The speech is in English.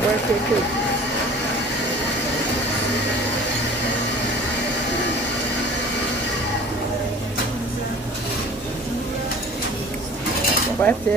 work here too. That's it.